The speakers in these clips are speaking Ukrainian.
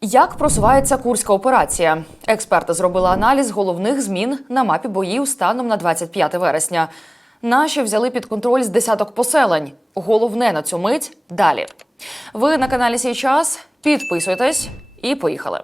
Як просувається курська операція? Експерти зробили аналіз головних змін на мапі боїв станом на 25 вересня. Наші взяли під контроль з десяток поселень. Головне на цю мить далі. Ви на каналі Сій час. Підписуйтесь і поїхали.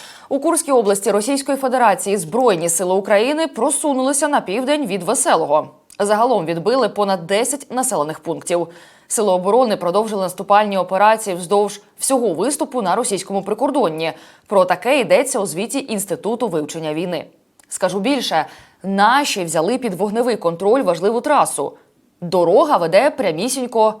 У Курській області Російської Федерації Збройні сили України просунулися на південь від Веселого. Загалом відбили понад 10 населених пунктів. Сили оборони продовжили наступальні операції вздовж всього виступу на російському прикордонні. Про таке йдеться у звіті Інституту вивчення війни. Скажу більше, наші взяли під вогневий контроль важливу трасу. Дорога веде прямісінько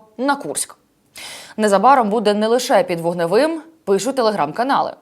на Курськ. Незабаром буде не лише під вогневим, пишуть телеграм-канали.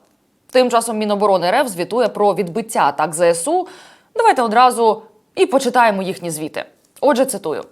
Тим часом Міноборони РФ звітує про відбиття атак ЗСУ. Давайте одразу і почитаємо їхні звіти. Отже, цитую.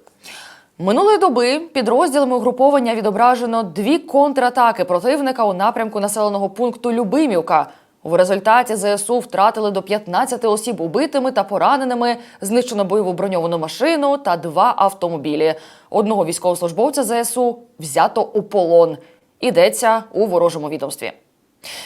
Минулої доби підрозділами угруповання відображено дві контратаки противника у напрямку населеного пункту Любимівка. В результаті ЗСУ втратили до 15 осіб убитими та пораненими, знищено бойову броньовану машину та два автомобілі. Одного військовослужбовця ЗСУ взято у полон. Ідеться у ворожому відомстві.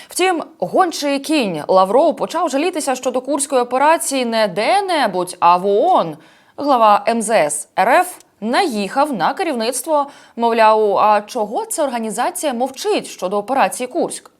Втім, гончий кінь Лавров почав жалітися щодо курської операції не де-небудь, а в ООН. Глава МЗС РФ наїхав на керівництво. Мовляв, а чого ця організація мовчить щодо операції Курськ?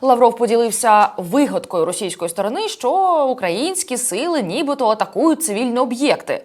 Лавров поділився вигадкою російської сторони, що українські сили нібито атакують цивільні об'єкти.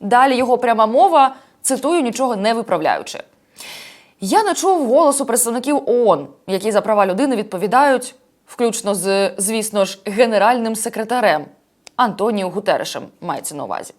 Далі його пряма мова, цитую, нічого не виправляючи. Я не чув голосу представників ООН, які за права людини відповідають, включно з, звісно ж, генеральним секретарем Антоніо Гутерешем, мається на увазі.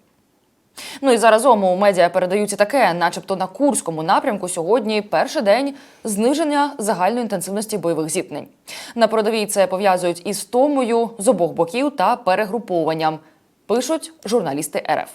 Ну і заразом у медіа передаються таке, начебто на Курському напрямку сьогодні перший день зниження загальної інтенсивності бойових зіткнень. На передовій це пов'язують із томою з обох боків та перегрупованням, пишуть журналісти РФ.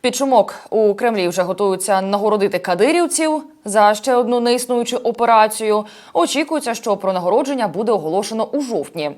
Під шумок у Кремлі вже готуються нагородити кадирівців за ще одну неіснуючу операцію. Очікується, що про нагородження буде оголошено у жовтні.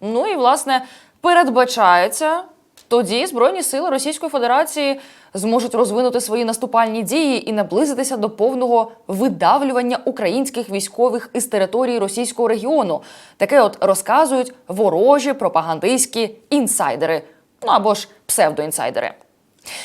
Ну і власне передбачається, тоді Збройні сили Російської Федерації зможуть розвинути свої наступальні дії і наблизитися до повного видавлювання українських військових із території російського регіону. Таке от розказують ворожі пропагандистські інсайдери, ну або ж псевдоінсайдери.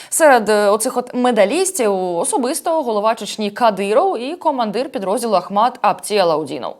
Серед е, оцих от медалістів особисто голова Чечні Кадиров і командир підрозділу Ахмат Аптіалаудінов.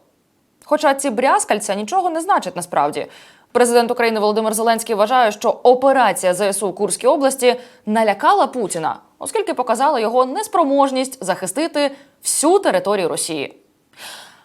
Хоча ці брязкальця нічого не значать насправді. Президент України Володимир Зеленський вважає, що операція ЗСУ у Курській області налякала Путіна, оскільки показала його неспроможність захистити всю територію Росії.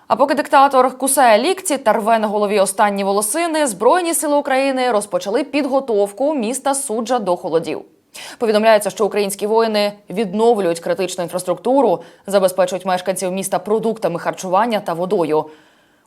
А поки диктатор кусає лікті та рве на голові останні волосини, Збройні сили України розпочали підготовку міста суджа до холодів. Повідомляється, що українські воїни відновлюють критичну інфраструктуру, забезпечують мешканців міста продуктами харчування та водою.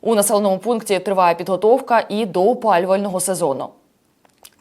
У населеному пункті триває підготовка і до опалювального сезону.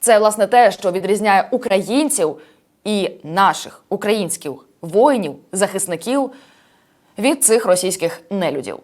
Це власне те, що відрізняє українців і наших українських воїнів, захисників від цих російських нелюдів.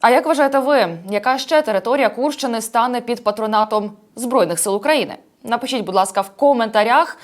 А як вважаєте ви, яка ще територія Курщини стане під патронатом Збройних сил України? Напишіть, будь ласка, в коментарях.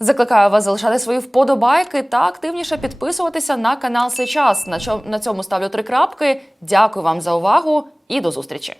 Закликаю вас залишати свої вподобайки та активніше підписуватися на канал Сейчас. На цьому ставлю три крапки. Дякую вам за увагу і до зустрічі.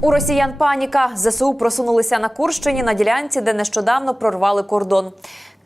У росіян паніка. ЗСУ просунулися на Курщині на ділянці, де нещодавно прорвали кордон.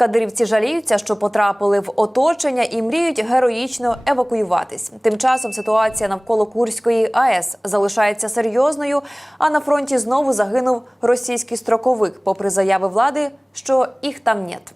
Кадирівці жаліються, що потрапили в оточення і мріють героїчно евакуюватись. Тим часом ситуація навколо Курської АЕС залишається серйозною. А на фронті знову загинув російський строковик, попри заяви влади, що їх там нет.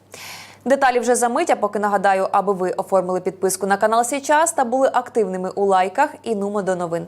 Деталі вже за мить, а поки нагадаю, аби ви оформили підписку на канал Січас та були активними у лайках і нумо до новин.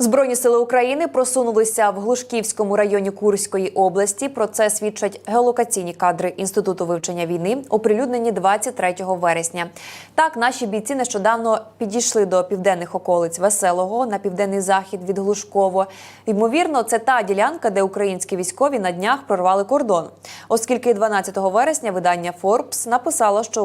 Збройні сили України просунулися в Глушківському районі Курської області. Про це свідчать геолокаційні кадри Інституту вивчення війни, оприлюднені 23 вересня. Так, наші бійці нещодавно підійшли до південних околиць Веселого на південний захід від Глушково. Ймовірно, це та ділянка, де українські військові на днях прорвали кордон, оскільки 12 вересня видання Forbes написало, що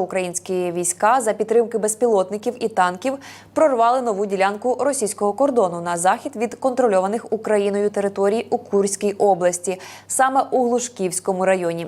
українські війська за підтримки безпілотників і танків прорвали нову ділянку російського кордону на захід від контрольованих Україною територій у Курській області, саме у Глушківському районі.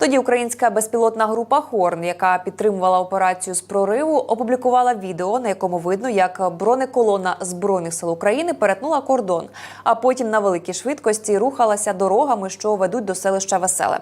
Тоді українська безпілотна група Хорн, яка підтримувала операцію з прориву, опублікувала відео, на якому видно, як бронеколона збройних сил України перетнула кордон, а потім на великій швидкості рухалася дорогами, що ведуть до селища Веселе.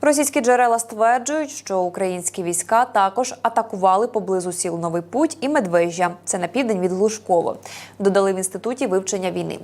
Російські джерела стверджують, що українські війська також атакували поблизу сіл Новий Путь і Медвежжя. Це на південь від Глушково. Додали в інституті вивчення війни.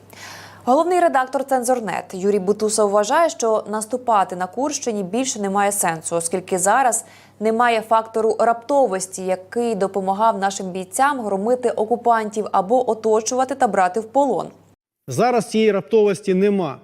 Головний редактор Цензорнет Юрій Бутусов вважає, що наступати на Курщині більше немає сенсу, оскільки зараз немає фактору раптовості, який допомагав нашим бійцям громити окупантів або оточувати та брати в полон. Зараз цієї раптовості нема.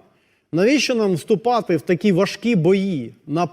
Навіщо нам вступати в такі важкі бої на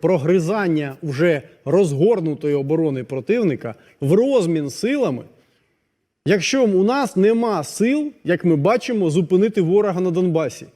прогризання вже розгорнутої оборони противника в розмін силами, якщо у нас нема сил, як ми бачимо, зупинити ворога на Донбасі?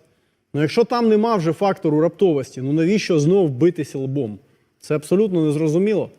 Ну якщо там нема вже фактору раптовості, ну навіщо знов битися лбом? Це абсолютно незрозуміло.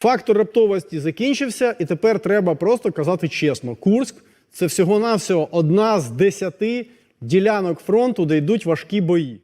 Фактор раптовості закінчився, і тепер треба просто казати чесно: Курськ це всього-навсього одна з десяти ділянок фронту, де йдуть важкі бої.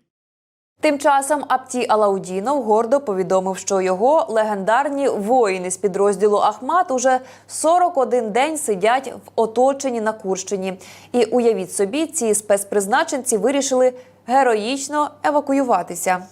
Тим часом Апті Алаудінов гордо повідомив, що його легендарні воїни з підрозділу Ахмат уже 41 день сидять в оточенні на Курщині. І уявіть собі, ці спецпризначенці вирішили героїчно евакуюватися.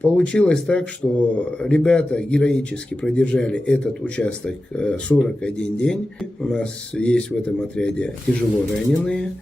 Получилось так, что ребята героически продержали этот участок э, 41 день. У нас есть в этом отряде тяжело раненые.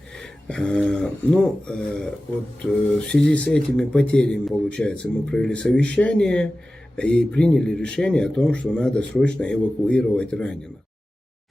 Э, Ну, э, вот э, в связи с этими потерями, получается, мы провели совещание и приняли решение о том, что надо срочно эвакуировать раненых.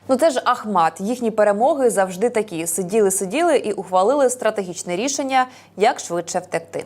Ну це ж Ахмат. Їхні перемоги завжди такі: сиділи, сиділи і ухвалили стратегічне рішення, як швидше втекти.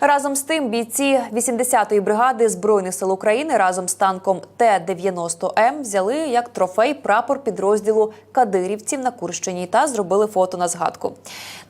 Разом з тим, бійці 80-ї бригади збройних сил України разом з танком Т-90М взяли як трофей прапор підрозділу кадирівців на Курщині та зробили фото на згадку.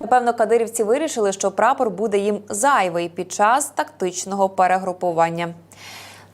Напевно, кадирівці вирішили, що прапор буде їм зайвий під час тактичного перегрупування.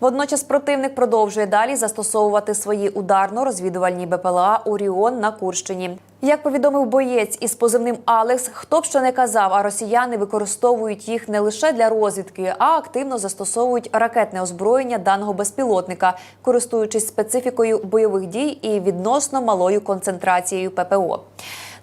Водночас противник продовжує далі застосовувати свої ударно-розвідувальні БПЛА Оріон на Курщині. Як повідомив боєць із позивним Алекс, хто б що не казав, а росіяни використовують їх не лише для розвідки, а активно застосовують ракетне озброєння даного безпілотника, користуючись специфікою бойових дій і відносно малою концентрацією ППО.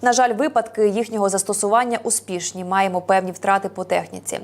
На жаль, випадки їхнього застосування успішні. Маємо певні втрати по техніці.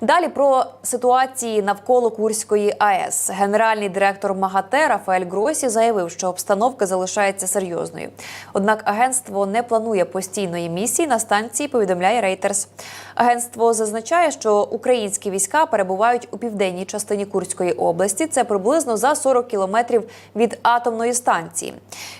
Далі про ситуації навколо Курської АЕС. Генеральний директор МАГАТЕ Рафаель Гросі заявив, що обстановка залишається серйозною. Однак агентство не планує постійної місії на станції. Повідомляє Рейтерс. Агентство зазначає, що українські війська перебувають у південній частині Курської області. Це приблизно за 40 кілометрів від атомної станції.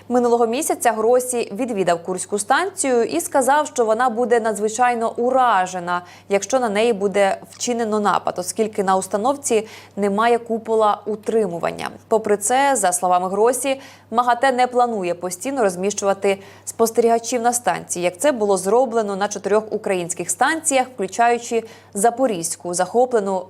Минулого місяця Гросі відвідав Курську станцію і сказав, що вона буде надзвичайно уражена, якщо на неї буде вчинено напад, оскільки на установці немає купола утримування. Попри це, за словами Гросі, МАГАТЕ не планує постійно розміщувати спостерігачів на станції, як це було зроблено на чотирьох українських станціях, включаючи Запорізьку, захоплену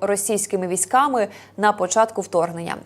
російськими військами на початку вторгнення.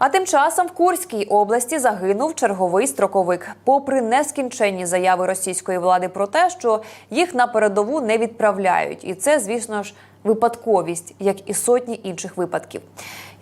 А тим часом в Курській області загинув черговий строковик. Попри нескінченні заяви російської влади про те, що їх на передову не відправляють, і це, звісно ж, випадковість, як і сотні інших випадків.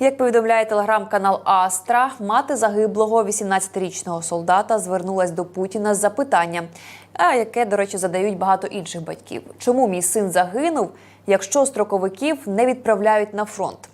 Як повідомляє телеграм-канал Астра, мати загиблого 18-річного солдата звернулась до Путіна з запитанням, а яке, до речі, задають багато інших батьків. Чому мій син загинув, якщо строковиків не відправляють на фронт?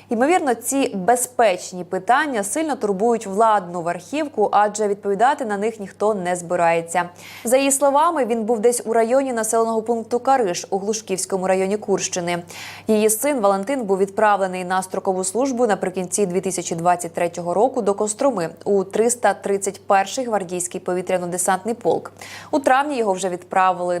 Ймовірно, ці безпечні питання сильно турбують владну верхівку, адже відповідати на них ніхто не збирається. За її словами, він був десь у районі населеного пункту Кариш у Глушківському районі Курщини. Її син Валентин був відправлений на строкову службу наприкінці 2023 року до Костроми у 331-й гвардійський повітряно-десантний полк. У травні його вже відправили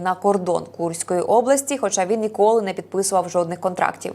на кордон Курської області, хоча він ніколи не підписував жодних контрактів.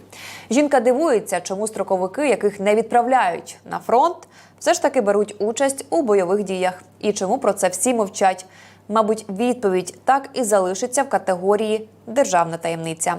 Жінка дивується, чому строковики, яких не відправляють на фронт, все ж таки беруть участь у бойових діях. І чому про це всі мовчать? Мабуть, відповідь так і залишиться в категорії державна таємниця.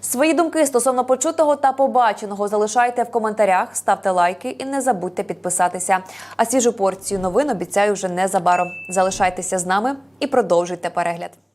Свої думки стосовно почутого та побаченого залишайте в коментарях, ставте лайки і не забудьте підписатися. А свіжу порцію новин обіцяю вже незабаром. Залишайтеся з нами і продовжуйте перегляд.